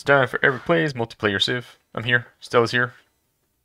It's time for Eric plays multiplayer civ. I'm here. Stella's here.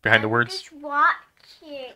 Behind the words. Just watching.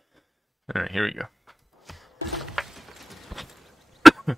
Alright, here we go.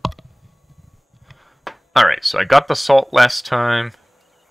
Alright, so I got the salt last time.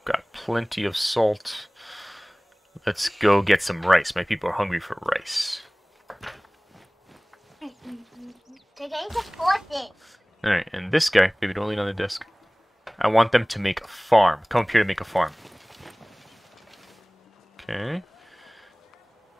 Got plenty of salt. Let's go get some rice. My people are hungry for rice. They're getting to forces. Alright, and this guy, baby, don't lean on the desk. I want them to make a farm. Come up here to make a farm. Okay.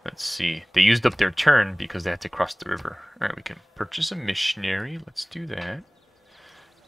Let's see. They used up their turn because they had to cross the river. Alright, we can purchase a missionary. Let's do that.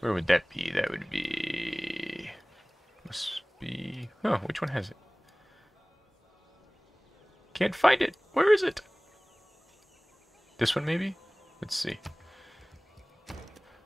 Where would that be? That would be... Must be... Oh, which one has it? Can't find it. Where is it? This one, maybe? Let's see.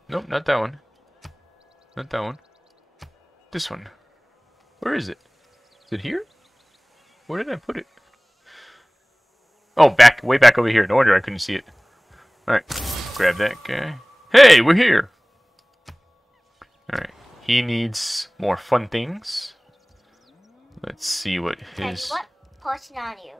Nope, not that one. Not that one. This one. Where is it? Is it here? Where did I put it? Oh, back, way back over here. No wonder I couldn't see it. Alright, grab that guy. Hey, we're here! Alright, he needs more fun things. Let's see what And his... what portion on you?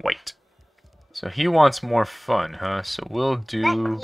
White. So he wants more fun, huh? So we'll do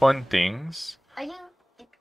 fun things. Are you?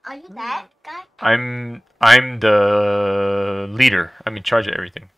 Are you mm. that guy? I'm I'm the leader. I'm in charge of everything.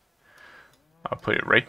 I'll put it right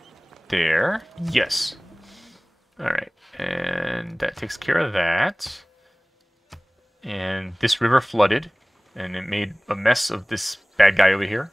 there. Yes. Alright. And that takes care of that. And this river flooded. And it made a mess of this bad guy over here.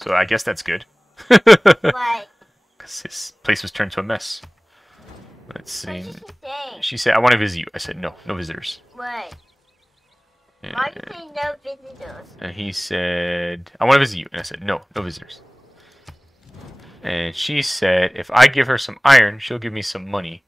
So I guess that's good. What? Because his place was turned to a mess. Let's What see. did she say? She said, I want to visit you. I said, no, no visitors. What? You say no visitors? and he said, I want to visit you. And I said, no, no visitors. And she said, if I give her some iron, she'll give me some money.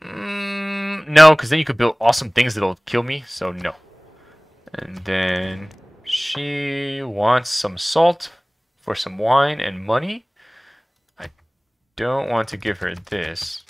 Mm, no, because then you could build awesome things that'll kill me, so no. And then she wants some salt for some wine and money. I don't want to give her this.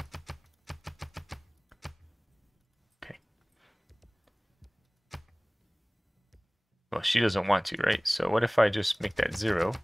Well, she doesn't want to, right? So what if I just make that zero?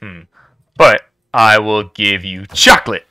Hmm. But I will give you chocolate.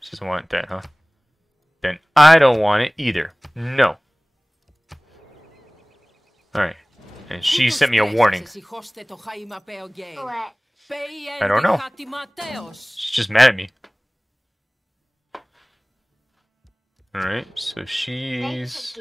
She doesn't want that, huh? Then I don't want it either. No. Alright. And she sent me a warning. I don't know. She's just mad at me. Alright, so she's...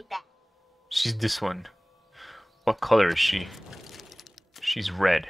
can keep that. She's this one. What color is she? She's red.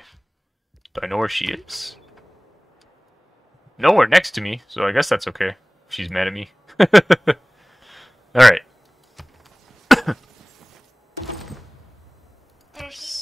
Do I know where she is? Nowhere next to me, so I guess that's okay. She's mad at me. Alright. So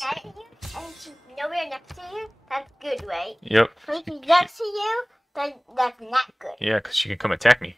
mad at you, and she's nowhere next to you. That's good, right? Yep. If she's next to you, then that's not good. Yeah, because she can come attack me.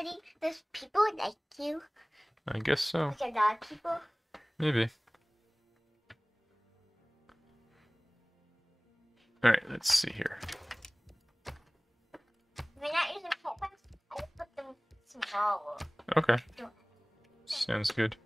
He, does people like you? I guess so. Like a lot of people? Maybe. Alright, let's see here. We're not using footprints. I just put them smaller. Okay. Sounds good.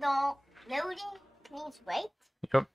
No, loading means wait. Yep.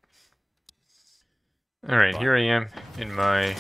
Alright, here I am in my...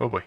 Oh boy.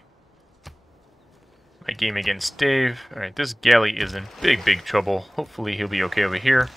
My game against Dave. Alright, this galley is in big, big trouble. Hopefully he'll be okay over here.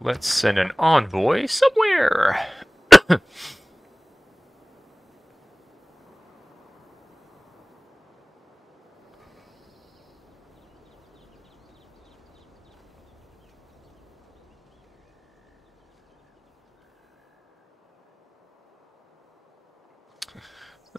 Let's send an envoy somewhere.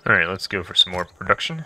Alright, let's go for some more production.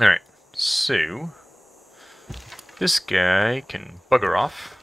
Alright, so... This guy can bugger off.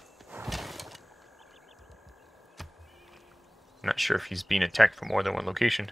Not sure if he's being attacked from more than one location.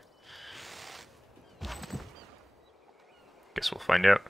Guess we'll find out.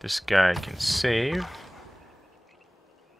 This guy can save.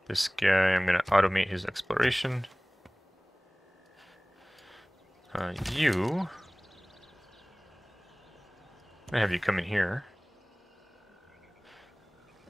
This guy, I'm gonna automate his exploration. Uh, you... I have you come in here.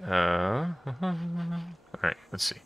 Uh, Alright, let's see.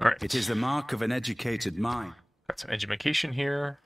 Alright. It is the mark of an educated mind. Got some education here.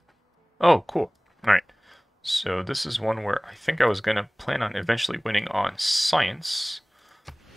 Oh, cool. Alright. So this is one where I think I was going to plan on eventually winning on science.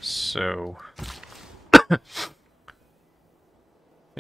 So...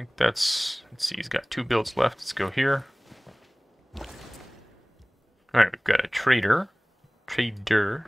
Think that's... Let's see, he's got two builds left. Let's go here. Alright, we've got a trader. Trader.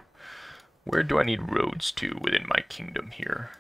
Where do I need roads to within my kingdom here?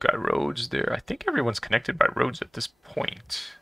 Got roads there. I think everyone's connected by roads at this point.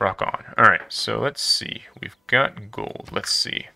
Rock on. Alright, so let's see. We've got gold. Let's see.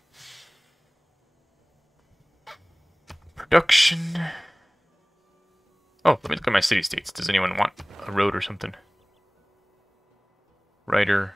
Production. Oh, let me look at my city-states. Does anyone want a road or something? Writer,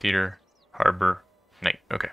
theater, harbor, Knight. Okay.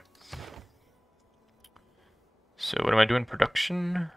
So what am I doing? Production?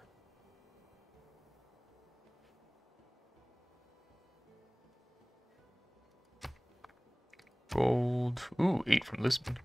Gold. Ooh, eight from Lisbon.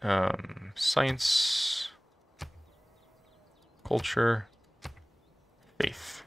Um, science. Culture. Faith.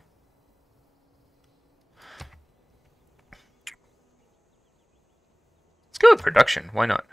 Go with production. Why not?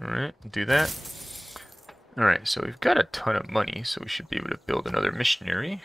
Alright, do that. Alright, so we've got a ton of money, so we should be able to build another missionary.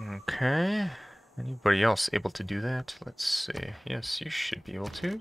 Okay. Anybody else able to do that? Let's see. Yes, you should be able to.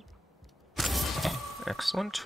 Excellent.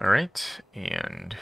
Alright, and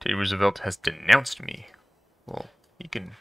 Teddy Roosevelt has denounced me. Well, he can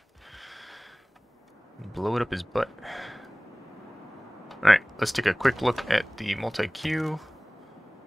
blow it up his butt. Alright, let's take a quick look at the multi-queue.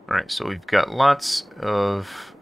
Alright, so we've got lots of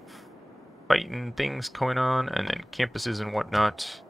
fighting things going on, and then campuses and whatnot.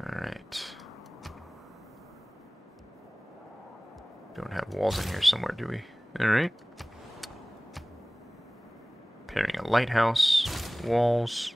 Alright. Don't have walls in here somewhere, do we? Alright. Pairing a lighthouse. Walls.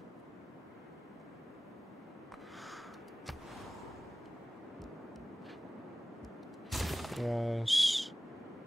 Walls.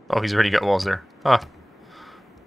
Oh, he's already got walls there. Huh.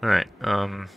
Alright, um...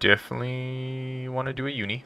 definitely want to do a uni.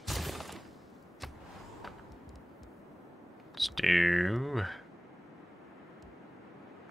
Let's do...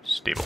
Stable.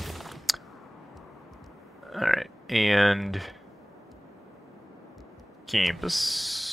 Alright, and... Campus.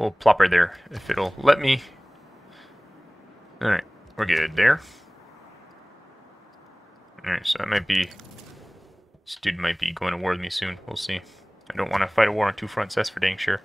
We'll plop her there, if it'll let me. Alright, we're good there. Alright, so that might be... This dude might be going to war with me soon. We'll see. I don't want to fight a war on two fronts, that's for dang sure.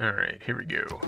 Alright, here we go.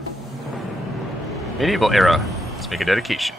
Medieval era. Let's make a dedication.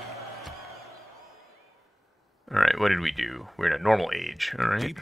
Alright, what did we do? We're in a normal age, alright.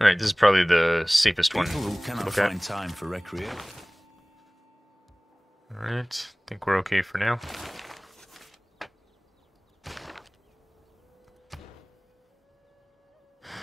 Alright, this is probably the safest one. People who cannot Okay. find time for recreation. Alright, think we're okay for now.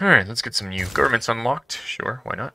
Alright, let's get some new garments unlocked. Sure, why not?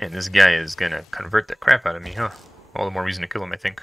Man, this guy is gonna convert the crap out of me, huh? All the more reason to kill him, I think.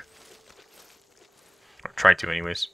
Or try to, anyways.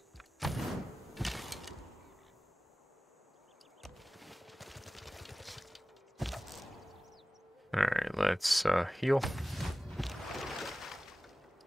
Alright, let's uh, heal.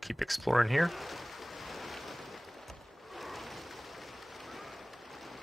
Keep exploring here.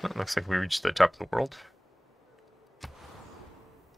Oh, looks like we reached the top of the world.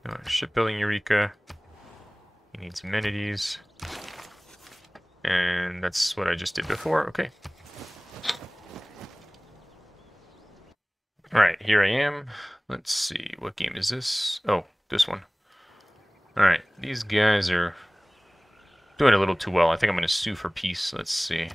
Uh, shipbuilding Eureka. He needs amenities. And that's what I just did before. Okay. Alright, here I am. Let's see. What game is this? Oh, this one. Alright, these guys are doing a little too well. I think I'm going to sue for peace. Let's see.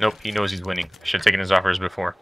Nope, he knows he's winning. I should have taken his offers before.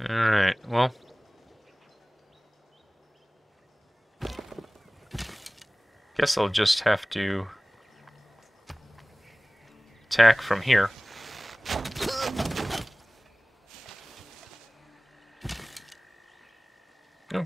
Alright, well. Guess I'll just have to attack from here.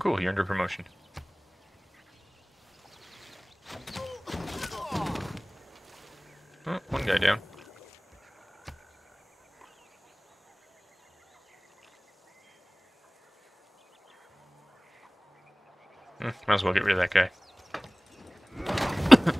Cool. You're under promotion. Oh, one guy down. Hmm, might as well get rid of that guy.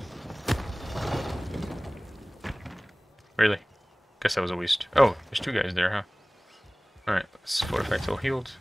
really? Guess that was a waste. Oh, there's two guys there, huh? Alright, let's fortify till healed.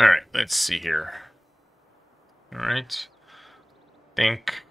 Alright, let's see here. Alright. Think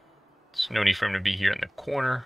there's no need for him to be here in the corner.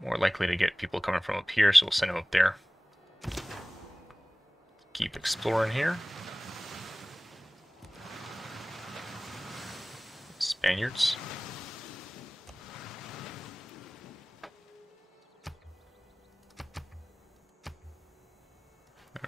More likely to get people coming from up here, so we'll send him up there. Keep exploring here. Spaniards.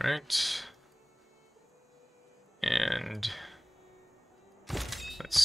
Alright.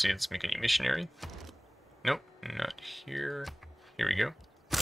See, let's make a new missionary. Nope, not here. Here we go. I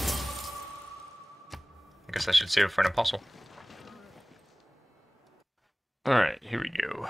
guess I should save it for an apostle. Alright, here we go.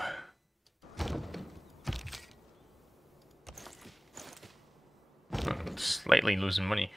Oh, slightly losing money.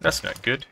That's not good.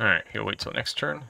Alright, he'll wait till next turn.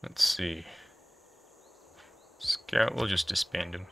Let's see. Scout, we'll just disband him.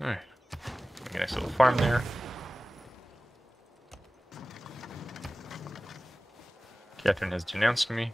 Alright. Make a nice little farm there. Catherine has denounced me.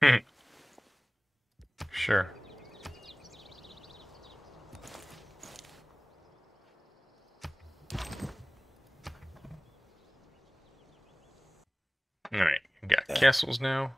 Hmm. Sure. Alright, got castles now.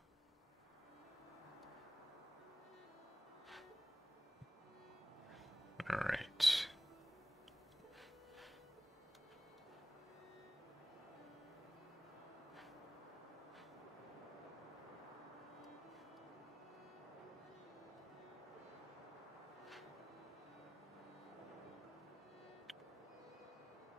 Alright.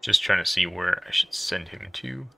Just trying to see where I should send him to.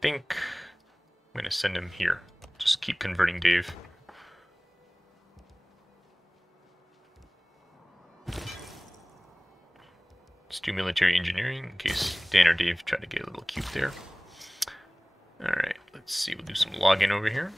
Think I'm going to send him here. Just keep converting Dave. Let's do military engineering in case Dan or Dave try to get a little cute there. Alright, let's see. We'll do some login over here.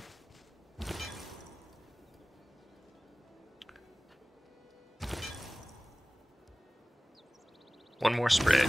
One more spread.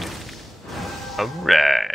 Alright.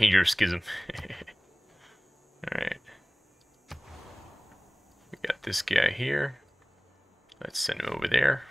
The danger of schism. Alright. We got this guy here. Let's send him over there.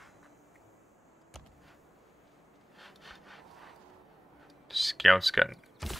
Scouts got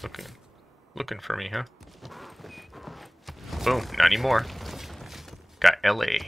looking looking for me, huh? Boom, not anymore. Got LA.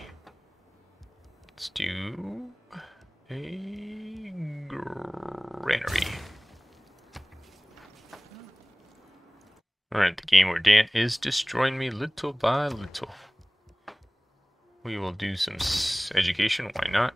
Let's do a granary. Alright, the game where Dan is destroying me little by little. We will do some education, why not?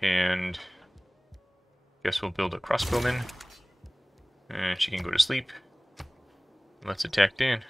And guess we'll build a crossbowman. And she can go to sleep. Let's attack Dan.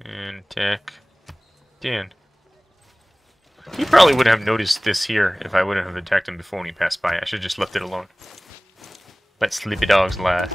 And attack. Dan. He probably would have noticed this here if I wouldn't have attacked him before when he passed by. I should have just left it alone. Let sleepy dogs lie.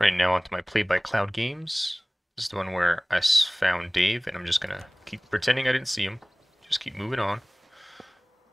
Right now onto my Play by Cloud games. This is the one where I found Dave, and I'm just gonna keep pretending I didn't see him. Just keep moving on.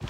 I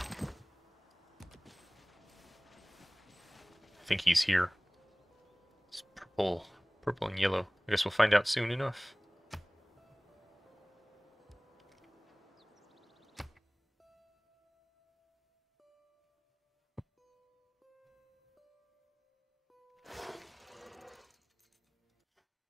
think he's here. It's purple, purple and yellow. I guess we'll find out soon enough.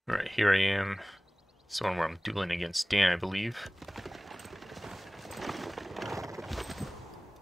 Alright, here I am. It's the one where I'm dueling against Dan, I believe.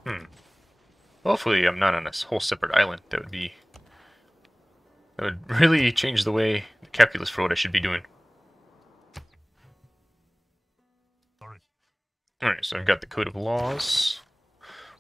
Hmm. Hopefully I'm not on a whole separate island. That would be... That would really change the way, the calculus for what I should be doing. Alright, so I've got the Code of Laws,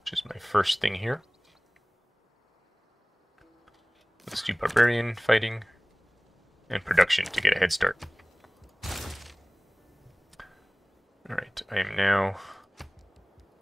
which is my first thing here. Let's do Barbarian fighting and production to get a head start. Alright, I am now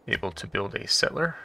able to build a settler.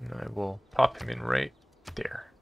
And I will pop him in right there.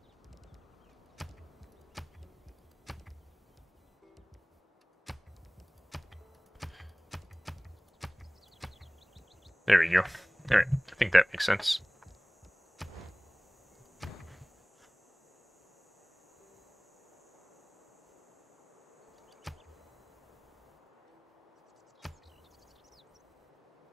There we go. Alright, I think that makes sense.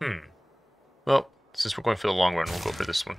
Hmm. Well, since we're going for the long run, we'll go for this one.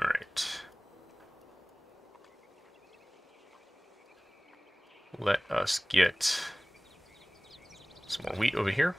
Alright. Let us get some more wheat over here.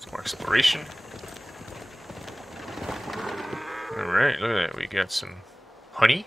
Some more exploration. Alright, look at that. We got some honey.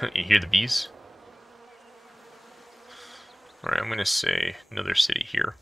you hear the bees? Alright, I'm gonna say another city here.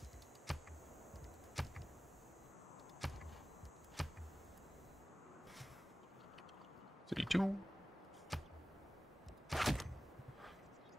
City 2.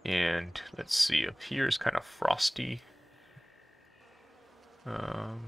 And let's see, up here is kind of frosty. Um,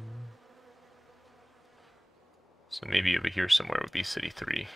so maybe over here somewhere would be City 3.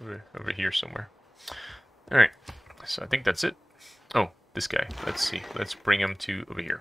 Over, over here somewhere. Alright, so I think that's it. Oh, this guy. Let's see. Let's bring him to over here.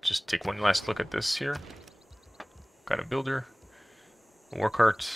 Just take one last look at this here. Got a builder. A war cart.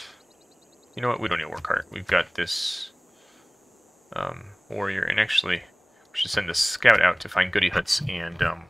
You know what? We don't need a war cart. We've got this um, warrior. And actually, we should send a scout out to find goody huts and um,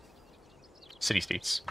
city-states.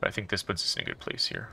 But I think this puts us in a good place here.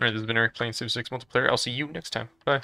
Alright, this has been Eric playing Civ 6 multiplayer. I'll see you next time. Bye.